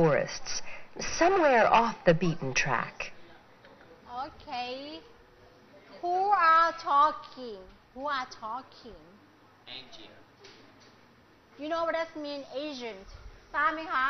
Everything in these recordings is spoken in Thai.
tourists, somewhere off the beaten track. Okay Who are talking Who are talking Angel You know what that mean agent ทราบไหมคะ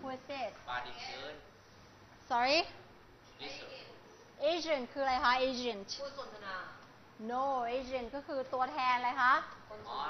Who is this ปาดิเชิญ Sorry ลิสุ agent คืออะไรคะ agent ผู้สนทนา no agent ก็คือตัวแทนอะไรคะ อ๋อ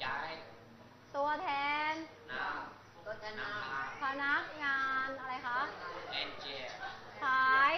ใจาย ตัวแทนน้ตัวแทนำนาน้ำตาพนักงานอะไรคะแอนเจลขาย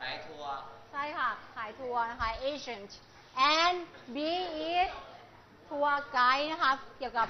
ขายทัวร์ ใช่ค่ะ ขายทัวร์นะคะ agent and B is ทัวร์ไกด์นะคะ เกี่ยวกับ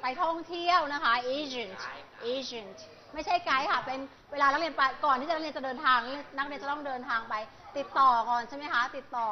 ไปท่องเที่ยวนะคะ agent agent ไม่ใช่ไกด์ค่ะ เป็นเวลานักเรียนไปก่อนที่จะนักเรียนจะเดินทาง นักเรียนจะต้องเดินทางไป ติดต่อก่อนใช่ไหมคะ ติดต่อ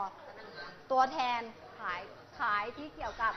ตัวแทนขาย ขายที่เกี่ยวกับ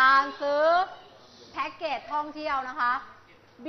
การซื้อแพ็กเกจท่องเที่ยวนะคะ B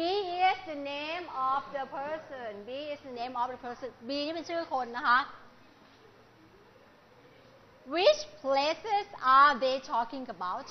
is the name of the person B is the name of the person B นี่เป็นชื่อคนนะคะ Which places are they talking about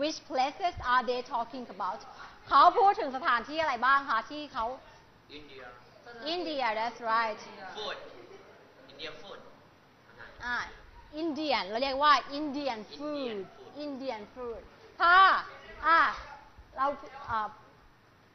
Which places are they talking about เขาพูดถึงสถานที่อะไรบ้างคะที่เขาอินเดีย India that's right ฟูด อินเดียฟูดอ่า Indian เราเรียกว่า Indian food Indian food ถ้าอ่าเราอ่า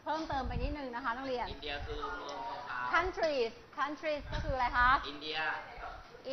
เพิ่มเติมไปนิดนึงนะคะนักเรียน อินเดียคือเมืองของเขา countries countries ก็คืออะไรคะ อินเดีย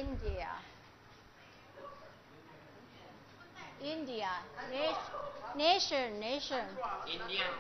India India nation nation nation อินเดียน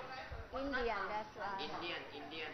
Indian that's อิน right เดียนอินเดียน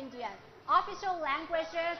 Indian official languages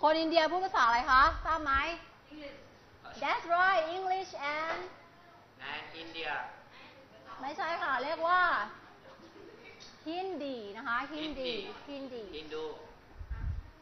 คนอินเดียพูดภาษาอะไรคะทราบไหม That's right English and แอนอินเดียไม่ใช่ค่ะ เรียกว่า Hindi นะคะ Hindi Hindi ฮินดู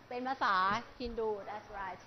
เป็นภาษาฮินดู That's right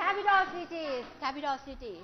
capital city capital city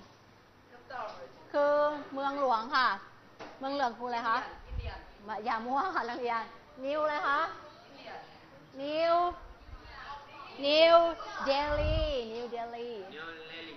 คือเมืองหลวงค่ะ เมืองหลวงคืออะไรคะอินเดียมาอย่ามั่วค่ะนักเรียนนิวเลยคะอินเดียนิว นิวเดลีนิวเดลีนิวเดลี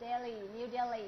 เดลีนิวเดลี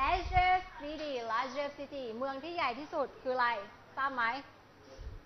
largest city largest city เมืองที่ใหญ่ที่สุดคืออะไร ทราบไหม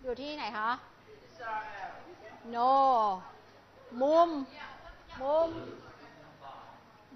อยู่ที่ไหนคะอิสราเอล no มุม มุม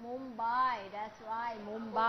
มุมไบ that's right มุมไบ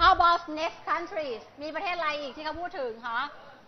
how about next countries มีประเทศอะไรอีกที่เขาพูดถึงคะ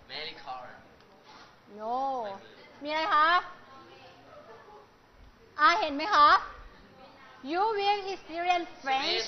เมริคอร์ no มีอะไรคะอ่าเห็นไหมคะ you will experience French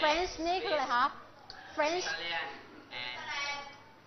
French นี่คืออะไรคะ French อิตาเลียนแอน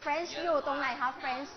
French อยู่ตรงไหนคะ French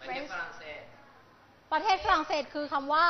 ประเทศฝรั่งเศสประเทศฝรั่งเศสคือคำว่า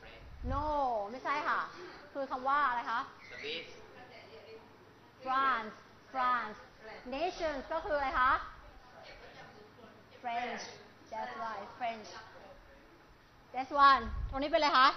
เฟรนช์ no ไม่ใช่ค่ะ คือคำว่าอะไรคะสวิส France France nations ก็คืออะไรคะ French that's right French that's one ตรงนี้เป็นอะไรคะ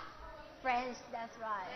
French that's right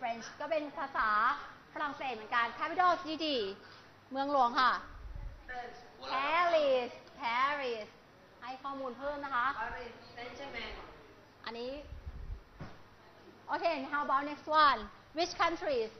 French ก็เป็นภาษาฝรั่งเศสเหมือนกัน capital city เมืองหลวงค่ะ Paris Paris ให้ข้อมูลเพิ่มนะคะ Paris Saint-Germain อันนี้โอเค how about next one which countries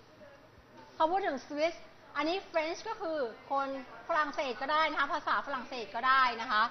เขาพูดถึง Swiss อันนี้ French ก็คือคนฝรั่งเศสก็ได้นะคะ ภาษาฝรั่งเศสก็ได้นะคะ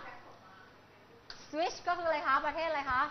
Swiss ก็คืออะไรคะ ประเทศอะไรคะ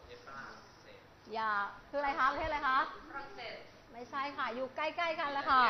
ประเทศฝรั่งเศสอย่าคืออะไรคะ ประเทศอะไรคะฝรั่งเศสไม่ใช่ค่ะ อยู่ใกล้ๆกันแล้วค่ะ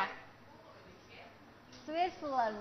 Switzerland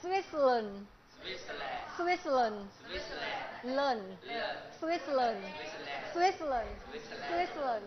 สวิตเซอร์แลนด์ Switzerland สวิตเซอร์แลนด์ Switzerland สวิตเซอร์แลนด์ Learn สวิตเซอร์แลนด์ Switzerland สวิตเซอร์แลนด์ Switzerland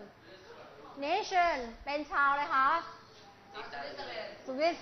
nation เป็นชาวเลยคะอิตาลี Swiss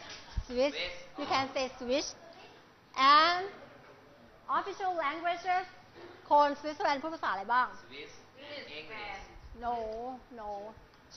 Swiss Swiss you can say Swiss and official languages คนสวิตเซอร์แลนด์พูดภาษาอะไรบ้างสวิสอังกฤษ no no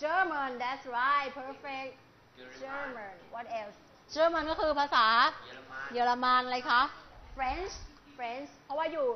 German that's right perfect เยอรมัน German what else German ก็คือภาษาเยอรมันเยอรมันอะไรคะ French French เพราะว่าอยู่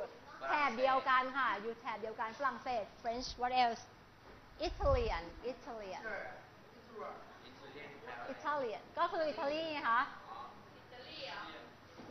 แถบเดียวกันค่ะ อยู่แถบเดียวกันฝรั่งเศส French what else Italian Italian อิตาเลียน Italian ก็คืออิตาลีไงคะ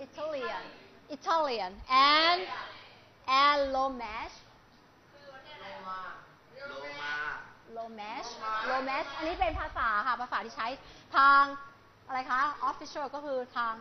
Italian Italian and and Romash โรมาโลมา Ro Lomash Lomash อันนี้เป็นภาษาค่ะ ภาษาที่ใช้ทางอะไรคะ official ก็คือทาง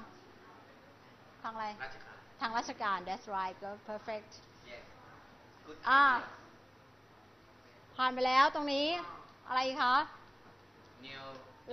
ทางอะไรราชการทางราชการ that's right ก็ perfect yes good อ่า idea ผ่านไปแล้วตรงนี้อะไรอีกคะ new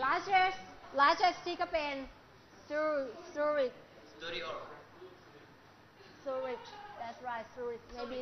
largest largest ที่ก็เป็น Zurich Zurich studio Zurich that's right Zurich maybe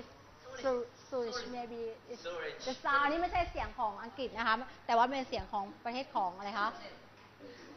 Zurich Zurich maybe it's Zurich the sound อันนี้ไม่ใช่เสียงของอังกฤษนะคะ แต่ว่าเป็นเสียงของประเทศของอะไรคะ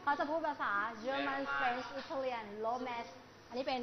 เขาจะพูดภาษา German French Italian Romance อันนี้เป็น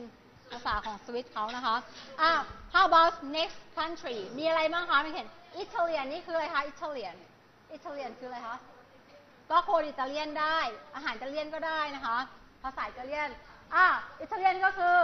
ภาษาของสวิตเขานะคะ อะ how about next country มีอะไรบ้างคะไม่เห็น Italian นี่คืออะไรคะ Italian Italian คืออะไรคะ ก็โคนอิตาเลียนได้ อาหารอิตาเลียนก็ได้นะคะ ภาษาอิตาเลียน อะ อิตาเลียนก็คือ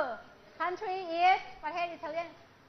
country is ประเทศอิตาเลียน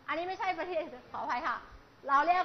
อันนี้ไม่ใช่ประเทศขออภัยค่ะ เราเรียก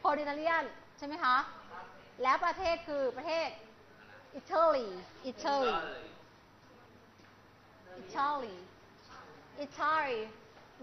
โคนอิตาเลียนใช่ไหมคะ แล้วประเทศคือประเทศอิตาลีอิตาลีอิตาลีอิตาลี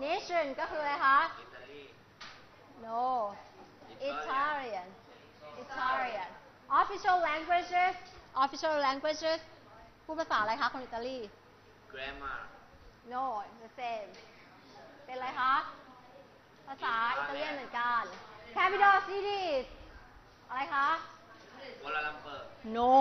nation ก็คืออะไรคะ no Italian Italian official languages official languages พูดภาษาอะไรคะคนอิตาลี grammar no the same เป็นอะไรคะ ภาษาอิตาเลียนเหมือนกัน capital cities อะไรคะกัวลาลัมเปอร์ no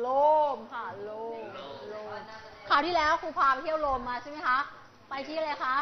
โลมค่ะโลมโลมคราวที่แล้วครูพาไปเที่ยวโรมมาใช่ไหมคะ ไปที่อะไรคะ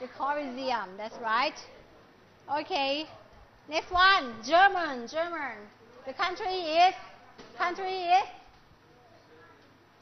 the Colosseum that's right okay next one German German the country is country is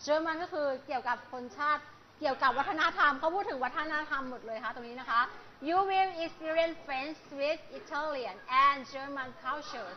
German ก็คือเกี่ยวกับคนชาติ เกี่ยวกับวัฒนธรรมเขาพูดถึงวัฒนธรรมหมดเลยค่ะตรงนี้นะคะ you will experience French Swiss Italian and German culture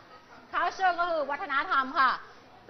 culture ก็คือวัฒนธรรมค่ะ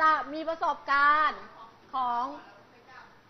จะมีประสบการณ์ของ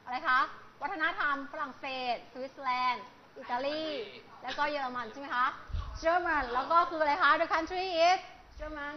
อะไรคะ วัฒนธรรมฝรั่งเศส สวิตเซอร์แลนด์ อิตาลี แล้วก็เยอรมันใช่ไหมคะ German แล้วก็คืออะไรคะ the country is German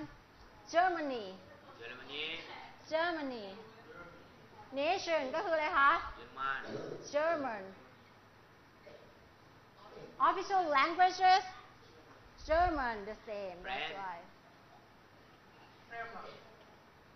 Germany เยอรมนี Germany nation ก็คืออะไรคะเยอรมัน German official languages German the same that's French. right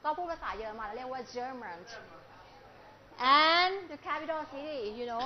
ก็พูดภาษาเยอรมันแล้วเรียกว่า German and the capital city you know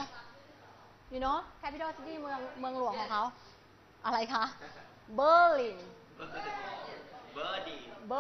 you know capital city เมืองเมืองหลวงของเขา อะไรคะ Berlin เบ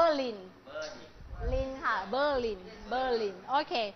อร์ ดี Berlin Berlin Berlin เบอร์ดี Berlin เบอร์ลินค่ะ Berlin Berlin okay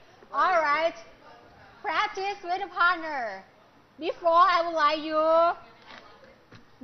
alright practice with a partner before I would like you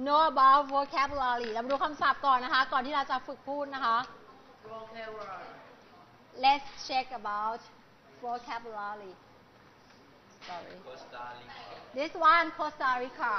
know about vocabulary เรามาดูคำศัพท์ก่อนนะคะ ก่อนที่เราจะฝึกพูดนะคะ let's check about vocabulary sorry this one Costa Rica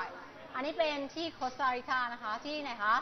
อันนี้เป็นที่ Costa Rica นะคะ ที่ไหนคะ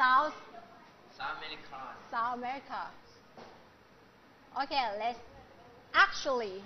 South South America. Okay, let's actually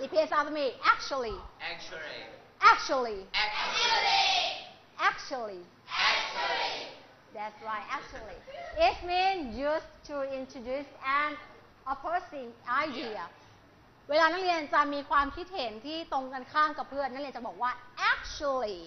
repeat after me. Actually, actually actually, actually actually. actually That's right, actually. It means used to introduce an opposing idea. เวลานักเรียนจะมีความคิดเห็นที่ตรงกันข้ามกับเพื่อน นักเรียนจะบอกว่า actually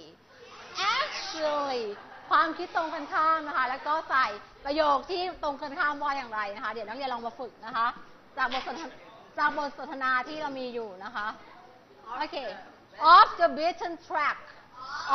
actually ความคิดตรงกันข้ามนะคะ แล้วก็ใส่ประโยคที่ตรงกันข้ามว่าอย่างไรนะคะ เดี๋ยวนักเรียนลองมาฝึกนะคะ จากบทสนทนาจากบทสนทนาที่เรามีอยู่นะคะ โอเค off the beaten track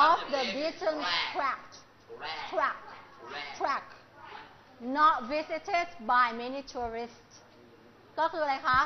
off the beaten track track track not visited by many tourists ก็คืออะไรคะ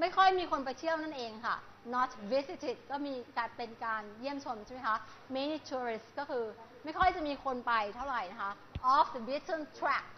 ไม่ค่อยมีคนไปเที่ยวนั่นเองค่ะ not visited ก็มีการเป็นการเยี่ยมชมใช่ไหมคะ many tourists ก็คือ ไม่ค่อยจะมีคนไปเท่าไหร่นะคะ off the beaten track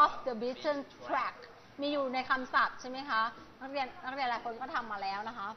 off the beaten track มีอยู่ในคำศัพท์ใช่ไหมคะ นักเรียนนักเรียนหลายคนก็ทำมาแล้วนะคะ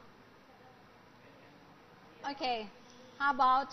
โอเค how about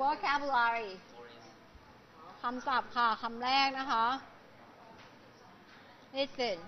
vocabulary คำศัพท์ค่ะคำแรกนะคะ listen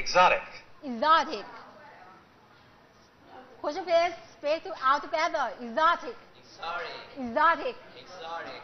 Exotic. exotic could you please speak to out together exotic sorry exotic exotic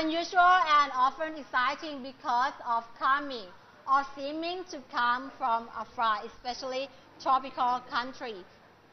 unusual and often exciting because of coming or seeming to come from afar especially tropical country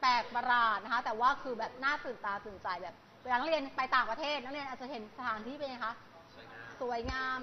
แปลกประหลาดนะคะ แต่ว่าคือแบบน่าตื่นตาตื่นใจแบบเวลานักเรียนไปต่างประเทศนักเรียนอาจจะเห็นสถานที่เป็นไงคะ สวยงามสวยงาม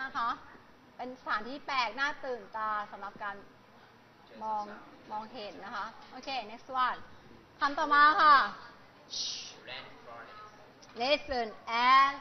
นะคะ เป็นสถานที่แปลกน่าตื่นตาสำหรับการเจอมองสาวมองเห็นนะคะ โอเค next one คำต่อมาค่ะๆ rainforest listen and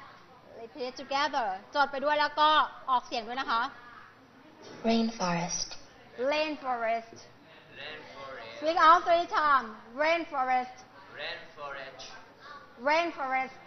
repeat together จดไปด้วยแล้วก็ออกเสียงด้วยนะคะ Rainforest. rainforest rainforest speak out three times rainforest rainforest rainforest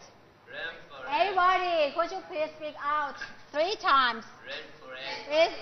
rainforest everybody could you please speak out three times rainforest please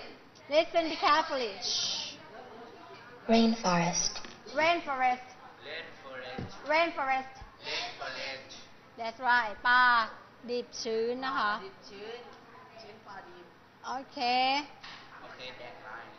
listen carefully Rainforest. rainforest rainforest rainforest rainforest That's right ป่าดิบชื้นนะคะ ดิบชื้น ชื้นป่าดิบ โอเค โอเคแดกไลน์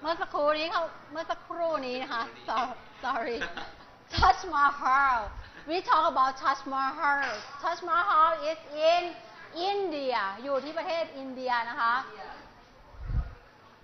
เมื่อสักครู่นี้เขาเมื่อสักครู่นี้นะคะ So- sorry Taj Mahal we talk about Taj Mahal Taj Mahal is in India อยู่ที่ประเทศอินเดียนะคะ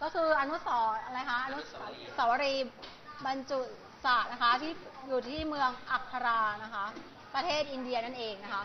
ก็คืออนุสรณ์อะไรคะ อนุสาวรีย์บรรจุศาสตร์นะคะที่ อยู่ที่เมืองอัครานะคะ ประเทศอินเดียนั่นเองนะคะ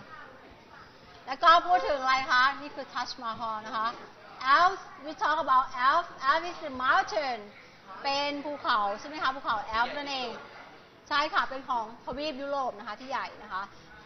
แล้วก็พูดถึงอะไรคะ นี่คือ Taj Mahal นะคะ Alps we talk about Alps Alps is a mountain เป็นภูเขาใช่ไหมคะ ภูเขา Alps นั่นเอง ใช่ค่ะ เป็นของทวีปยุโรปนะคะที่ใหญ่นะคะ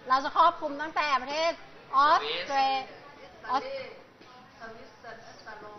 เราจะครอบคลุมตั้งแต่ประเทศออสเตรออสสวิสสโลวีเนีย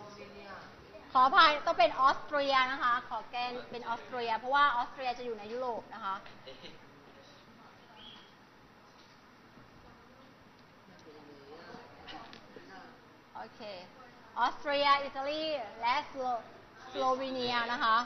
ขออภัยต้องเป็นออสเตรียนะคะ ขอแกนเป็นออสเตรีย เพราะว่าออสเตรียจะอยู่ในยุโรปนะคะ โอเค ออสเตรีย อิตาลี และสโลสโลวีเนียนะคะ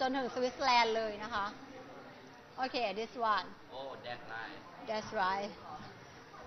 จนถึงสวิตเซอร์แลนด์เลยนะคะ โอเค this one โอ้แดกไลน์ That's right.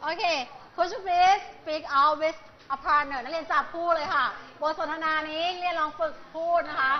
Okay, could you please speak out with a partner นักเรียนจับคู่เลยค่ะ บทสนทนานี้นักเรียนลองฝึกพูดนะคะ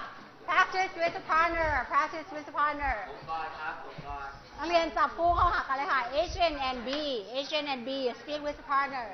practice with a partner practice with a partner ผมก่อนครับผมก่อนนักเรียนจับคู่เข้าหากันเลยค่ะ agent and B Asian and B speak with a partner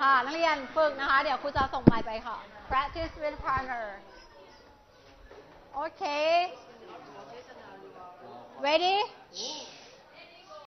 ค่ะนักเรียนฝึกนะคะ เดี๋ยวครูจะส่งไมค์ไปค่ะ practice with a partner Okay Ready